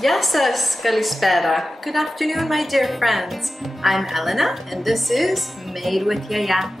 Yasas Kalispera. Good afternoon, my dear friends. I'm Elena, and this is Made with Yiayia.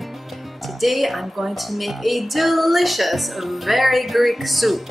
Today, I'm going to make a delicious, very Greek soup.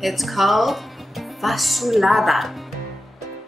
It's called fasoulada.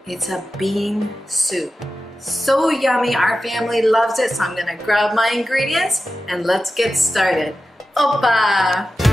It's a bean soup. So yummy, our family loves it, so I'm gonna grab my ingredients and let's get started. Opa!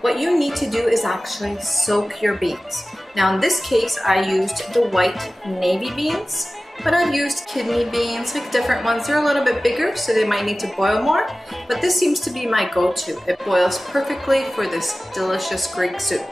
What you need to do is actually soak your beans. Now in this case, I used the white navy beans, but I've used kidney beans, like different ones. They're a little bit bigger, so they might need to boil more, but this seems to be my go-to. It boils perfectly for this delicious Greek soup.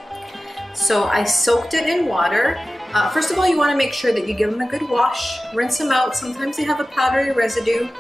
So I soaked it in water. Uh, first of all, you wanna make sure that you give them a good wash, rinse them out. Sometimes they have a powdery residue.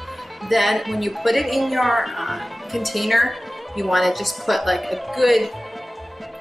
Then when you put it in your uh, container, you want to just put like a good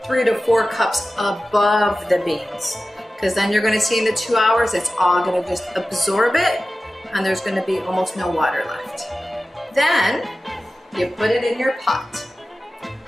three to four cups above the beans because then you're going to see in the two hours it's all going to just absorb it and there's going to be almost no water left. Then you put it in your pot.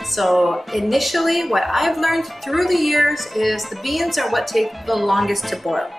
So initially what I've learned through the years is the beans are what take the longest to boil.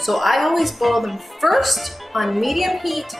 So I always boil them first on medium heat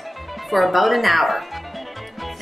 for about an hour.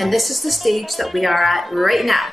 And this is the stage that we are at right now.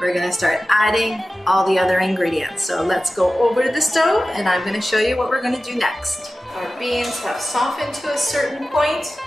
We're gonna start adding all the other ingredients. So let's go over to the stove and I'm gonna show you what we're gonna do next. Our beans have softened to a certain point.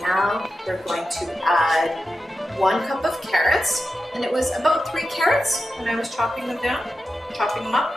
Now we're going to add one cup of carrots. And it was about three carrots when I was chopping them down, chopping them up.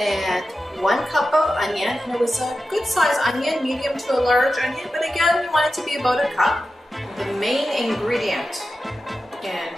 And one cup of onion, and it was a good size onion, medium to a large onion, but again, we want it to be about a cup. The main ingredient and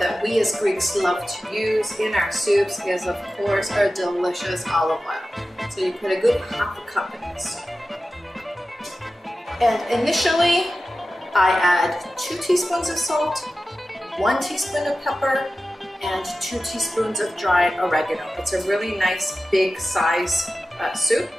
that we as Greeks love to use in our soups is of course our delicious olive oil. So you put a good half a cup in this. And initially I add two teaspoons of salt, one teaspoon of pepper, and two teaspoons of dried oregano. It's a really nice big size uh, soup.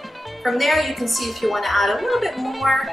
From there you can see if you want to add a little bit more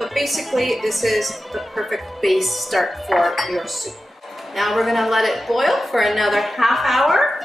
but basically, this is the perfect base start for your soup. Now we're gonna let it boil for another half hour.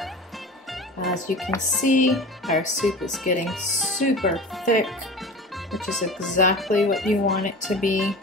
As you can see, our soup is getting super thick, which is exactly what you want it to be.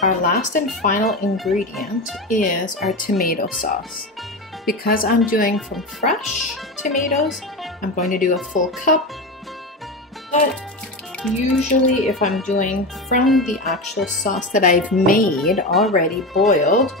Our last and final ingredient is our tomato sauce. Because I'm doing from fresh tomatoes, I'm going to do a full cup, but Usually if I'm doing from the actual sauce that I've made already boiled,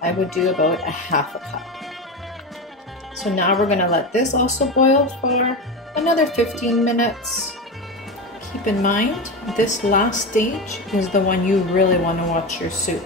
I would do about a half a cup. So now we're gonna let this also boil for another 15 minutes. Keep in mind, this last stage is the one you really wanna watch your soup.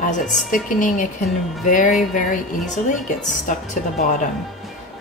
As it's thickening, it can very, very easily get stuck to the bottom.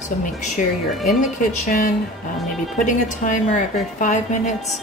So make sure you're in the kitchen, uh, maybe putting a timer every five minutes.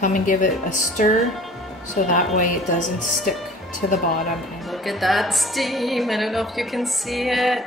Come and give it a stir so that way it doesn't stick to the bottom. Look at that steam. I don't know if you can see it,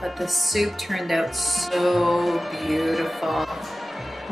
but the soup turned out so beautiful.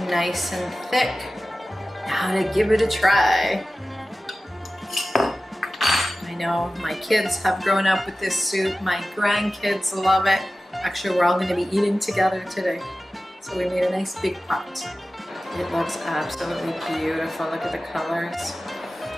Nice and thick. Now to give it a try. I know my kids have grown up with this soup. My grandkids love it. Actually, we're all gonna be eating together today. So we made a nice big pot. It looks absolutely beautiful. Look at the colors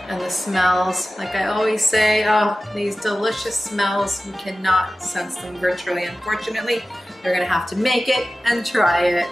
and the smells. Like I always say, oh, these delicious smells, you cannot sense them virtually. Unfortunately, you're gonna have to make it and try it.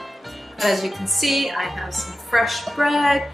But as you can see, I have some fresh bread.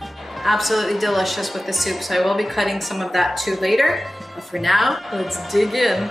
Absolutely delicious with the soup, so I will be cutting some of that too later. But for now, let's dig in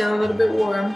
still a little bit warm.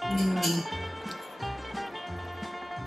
Mm.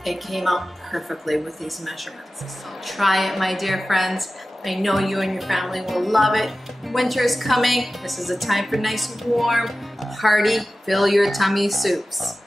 It came out perfectly with these measurements. So try it, my dear friends. I know you and your family will love it. Winter is coming. This is a time for nice, warm, hearty, fill your tummy soups.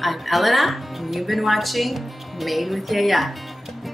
I'm Elena, and you've been watching Made with Yiayia.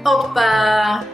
Opa!